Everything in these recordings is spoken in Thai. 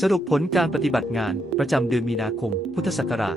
สรุปผลการปฏิบัติงานประจำเดือนมีนาคม พุทธศักราช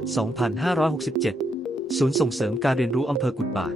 2567 ศูนย์ส่งเสริมการเรียนรู้อำเภอกุดบาท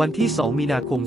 วันที่ 2 มีนาคม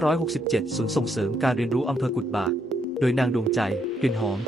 2567 ศูนย์ส่งเสริมการเรียนรู้อำเภอกุดบาท โดยนางดวงใจกลิ่นหอม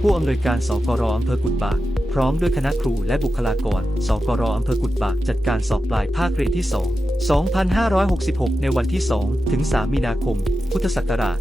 ผู้อำนวยการสกรอำเภอกุดบาท พร้อมด้วยคณะครูและบุคลากร สกรอำเภอกุดบาทจัดการสอบปลายภาคเรียนที่ 2 2566 ในวันที่ 2 ถึง 3 มีนาคม พุทธศักราช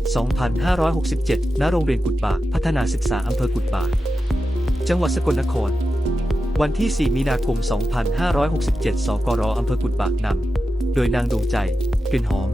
2567 ณ โรงเรียนกุดบาก พัฒนาศึกษาอำเภอกุดบาก จังหวัดสกลนคร วันที่ 4 มีนาคม 2567 สกรอำเภอกุดบากนำ โดยนางดวงใจ กลิ่นหอม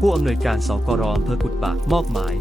ผู้อำนวยการสกรอำเภอกุดบากมอบหมาย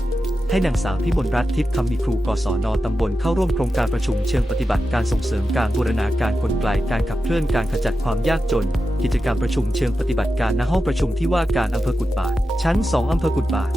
ให้นางสาวพิมลรัตน์ทิพย์คำมีครูกศนตำบลเข้าร่วมโครงการประชุมเชิงปฏิบัติการส่งเสริมการบูรณาการกลไกการขับเคลื่อนการขจัดความยากจน กิจกรรมประชุมเชิงปฏิบัติการณห้องประชุมที่ว่าการอำเภอกุดบาทชั้น 2อำเภอกุดบาท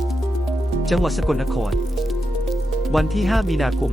จังหวัดสกลนคร วันที่ 5 มีนาคม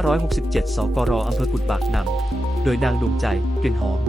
2567 สกรอำเภอกุดบากนำโดยนางดวงใจกลิ่นหอม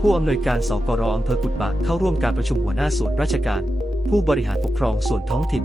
ผู้อำนวยการสกรอำเภอกุดบากเข้าร่วมการประชุมหัวหน้าส่วนราชการ ผู้บริหารปกครองส่วนท้องถิ่น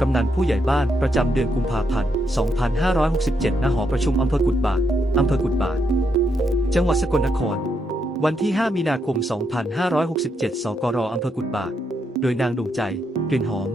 กำนันผู้ใหญ่บ้านประจำเดือนกุมภาพันธ์ 2567 ณ หอประชุมอำเภอกุดบากอำเภอกุดบาก จังหวัดสกลนคร วันที่ 5 มีนาคม 2567 สกรอำเภอกุดบาก โดยนางดวงใจ กลิ่นหอม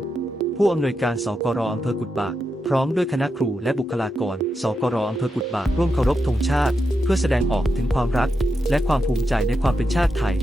ผู้อำนวยการสกรอำเภอกุดบาก พร้อมด้วยคณะครูและบุคลากร สกรอำเภอกุดบาก ร่วมเคารพธงชาติ เพื่อแสดงออกถึงความรัก และความภูมิใจในความเป็นชาติไทย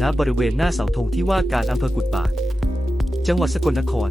ณ บริเวณหน้าเสาธงที่ว่าการอำเภอกุดบาก จังหวัดสกลนคร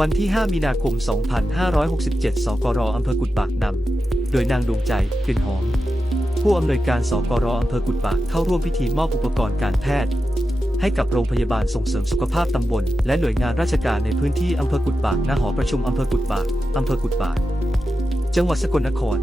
วันที่ 5 มีนาคม 2567 สกรอำเภอกุดบากนำ โดยนางดวงใจกลิ่นหอม ผู้อำนวยการสกรอำเภอกุดบากเข้าร่วมพิธีมอบอุปกรณ์การแพทย์ ให้กับโรงพยาบาลส่งเสริมสุขภาพตำบล และหน่วยงานราชการในพื้นที่อำเภอกุดบากณหอประชุมอำเภอกุดบากอำเภอกุดบาก จังหวัดสกลนคร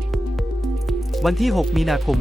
วันที่ 6 มีนาคม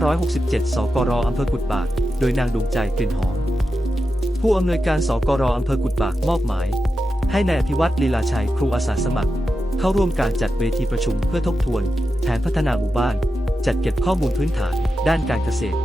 2567 สกรอำเภอกุดบาก โดยนางดวงใจกลิ่นหอม ผู้อำนวยการสกรอำเภอกุดบากมอบหมาย ให้นายอภิวัตรลีลาชัยครูอาสาสมัคร เข้าร่วมการจัดเวทีประชุมเพื่อทบทวนแผนพัฒนาหมู่บ้าน จัดเก็บข้อมูลพื้นฐาน ด้านการเกษตร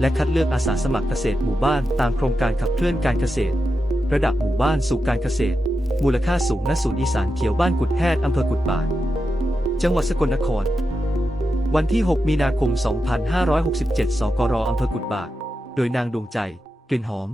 และคัดเลือกอาสาสมัครเกษตรหมู่บ้านตามโครงการขับเคลื่อนการเกษตร ระดับหมู่บ้านสู่การเกษตร มูลค่าสูงณศูนย์อีสานเขียวบ้านกุดแฮดอำเภอกุดบากจังหวัดสกลนคร วันที่ 6 มีนาคม 2567 สกรอำเภอกุดบากโดยนางดวงใจ กลิ่นหอม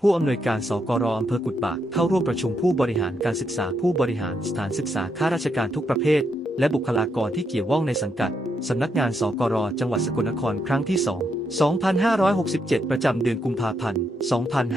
ผู้อำนวยการสกรอำเภอกุดบากเข้าร่วมประชุมผู้บริหารการศึกษาผู้บริหารสถานศึกษาข้าราชการทุกประเภท และบุคลากรที่เกี่ยวข้องในสังกัด สำนักงานสกรจังหวัดสกลนครครั้งที่ 2 2567 ประจำเดือนกุมภาพันธ์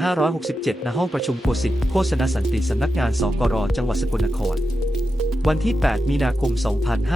2567 ณ ห้องประชุมโคสิตโฆษณสันติสำนักงานสกรจังหวัดสกลนคร วันที่ 8 มีนาคม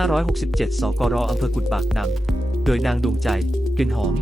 2567 สกรอำเภอกุดบากนำ โดยนางดวงใจ กลิ่นหอม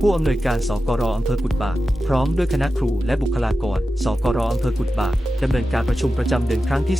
ผู้อำนวยการสกรอำเภอกุดบาก พร้อมด้วยคณะครูและบุคลากรสกรอำเภอกุดบากดำเนินการประชุมประจำเดือนครั้งที่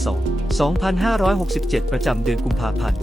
2 2567 ประจำเดือนกุมภาพันธ์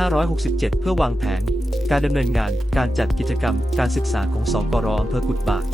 2567 เพื่อวางแผน การดำเนินงานการจัดกิจกรรม การศึกษาของสกรอำเภอกุดบาก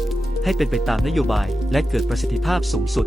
ให้เป็นไปตามนโยบายและเกิดประสิทธิภาพสูงสุด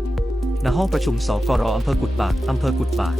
ณห้องประชุมสกรอำเภอกุดบากอำเภอกุดบาก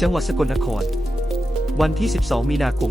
จังหวัดสกลนครวันที่ 12 มีนาคม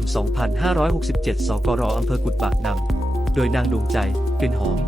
2567 สกรอำเภอกุดบากนำ โดยนางดวงใจกลิ่นหอม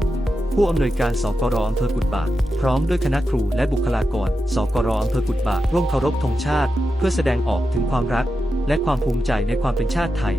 ผู้อำนวยการสกรอำเภอกุดบากพร้อมด้วยคณะครูและบุคลากรสกรอำเภอกุดบากร่วมเคารพธงชาติ เพื่อแสดงออกถึงความรัก และความภูมิใจในความเป็นชาติไทย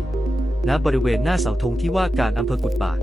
ณบริเวณหน้าเสาธงที่ว่าการอำเภอกุดบาก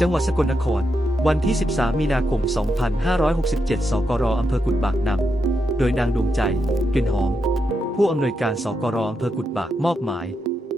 จังหวัดสกลนคร วันที่ 13 มีนาคม 2567 สกรอำเภอกุดบากนำโดยนางดวงใจกลิ่นหอม ผู้อำนวยการสกรอำเภอกุดบากมอบหมาย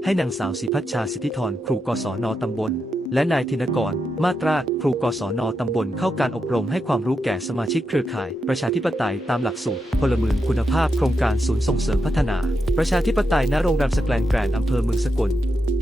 ให้นางสาวศิพัชชาสิทธิธรครูกศนตำบล และนายธินกร มาตราครูกศนตำบลเข้าการอบรมให้ความรู้แก่สมาชิกเครือข่าย ประชาธิปไตยตามหลักสูตร พลเมืองคุณภาพโครงการศูนย์ส่งเสริมพัฒนา ประชาธิปไตยณโรงแรมสแกลนแกรนอำเภอเมืองสกล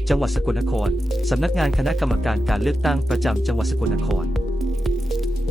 จังหวัดสกลนคร สำนักงานคณะกรรมการการเลือกตั้งประจำจังหวัดสกลนคร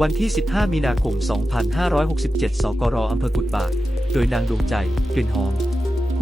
วันที่ 15 มีนาคม 2567 สกรอำเภอกุดบาก โดยนางดวงใจ กลิ่นหอม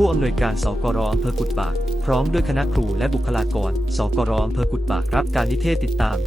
ผู้อำนวยการสกรอำเภอกุดบาก พร้อมด้วยคณะครูและบุคลากรสกรอำเภอกุดบากรับการนิเทศติดตาม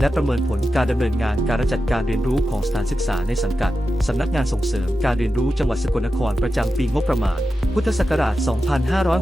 และประเมินผลการดำเนินงานการจัดการเรียนรู้ของสถานศึกษาในสังกัดสำนักงานส่งเสริมการเรียนรู้จังหวัดสกลนครประจำปีงบประมาณ พุทธศักราช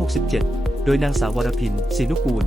2567 โดยนางสาววรพินศรีนุกูล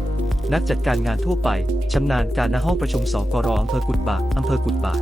นักจัดการงานทั่วไปชำนาญการณห้องประชุมสกรอำเภอกุดบากอำเภอกุดบาก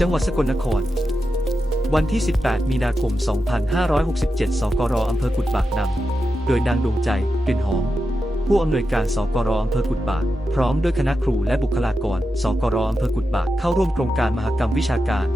จังหวัดสกลนคร วันที่ 18 มีนาคม 2567 สกรอำเภอกุดบากนำ โดยนางดวงใจกลิ่นหอม ผู้อำนวยการสกรอำเภอกุดบาก พร้อมด้วยคณะครูและบุคลากร สกรอำเภอกุดบาก เข้าร่วมโครงการมหกรรมวิชาการ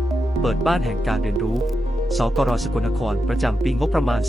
เปิดบ้านแห่งการเรียนรู้สกรสกลนคร ประจำปีงบประมาณ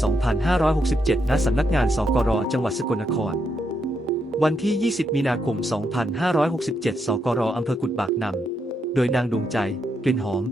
2567 ณ สำนักงานสกรจังหวัดสกลนคร วันที่ 20 มีนาคม 2567 สกรอำเภอกุดบากนำ โดยนางดวงใจ กลิ่นหอม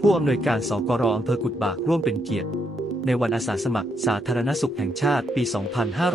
ผู้อำนวยการสกรอำเภอกุดบากร่วมเป็นเกียรติ ในวันอาสาสมัครสาธารณสุขแห่งชาติปี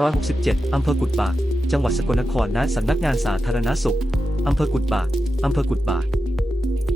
2567 อำเภอกุดบาก จังหวัดสกลนครณสำนักงานสาธารณสุข อำเภอกุดบาก อำเภอกุดบาก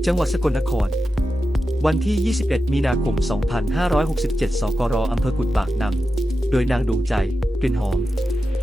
จังหวัดสกลนคร วันที่ 21 มีนาคม 2567 สกรอำเภอกุดบากนำ โดยนางดวงใจ กลิ่นหอม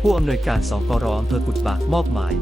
ผู้อำนวยการสกรอำเภอกุดบากมอบหมาย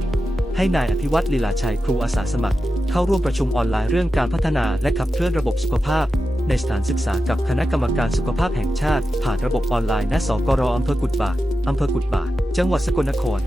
ให้นายอภิวัตรลีลาชัยครูอาสาสมัคร เข้าร่วมประชุมออนไลน์เรื่องการพัฒนาและขับเคลื่อนระบบสุขภาพ ในสถานศึกษากับคณะกรรมการสุขภาพแห่งชาติ ผ่านระบบออนไลน์ณสกรอำเภอกุดบากอำเภอกุดบากจังหวัดสกลนคร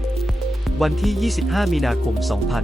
วันที่ 25 มีนาคม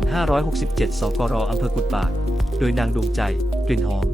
2567 สกรอำเภอกุดบาก โดยนางดวงใจ กลิ่นหอม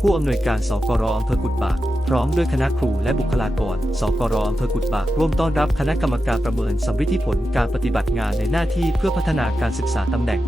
ผู้อำนวยการสกรอำเภอกุดบากพร้อมด้วยคณะครูและบุคลากร สกรอำเภอกุดบาก ร่วมต้อนรับคณะกรรมการประเมินสำฤทธิผลการปฏิบัติงานในหน้าที่เพื่อพัฒนาการศึกษาตำแหน่ง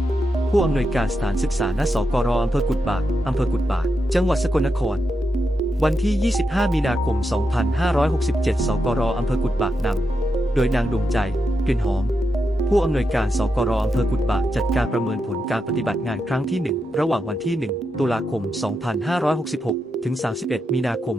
ผู้อำนวยการสถานศึกษาณสกรอำเภอกุดบากอำเภอกุดบาก จังหวัดสกลนคร วันที่ 25 มีนาคม 2567 สกรอำเภอกุดบากนำโดยนางดวงใจกลิ่นหอม ผู้อำนวยการสกรอำเภอกุดบากจัดการประเมินผลการปฏิบัติงานครั้งที่ 1 ระหว่างวันที่ 1 ตุลาคม 2566 ถึง 31 มีนาคม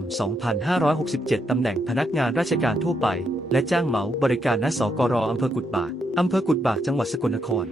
2567 ตำแหน่งพนักงานราชการทั่วไป และจ้างเหมาบริการณสกรอำเภอกุดบากอำเภอกุดบากจังหวัดสกลนคร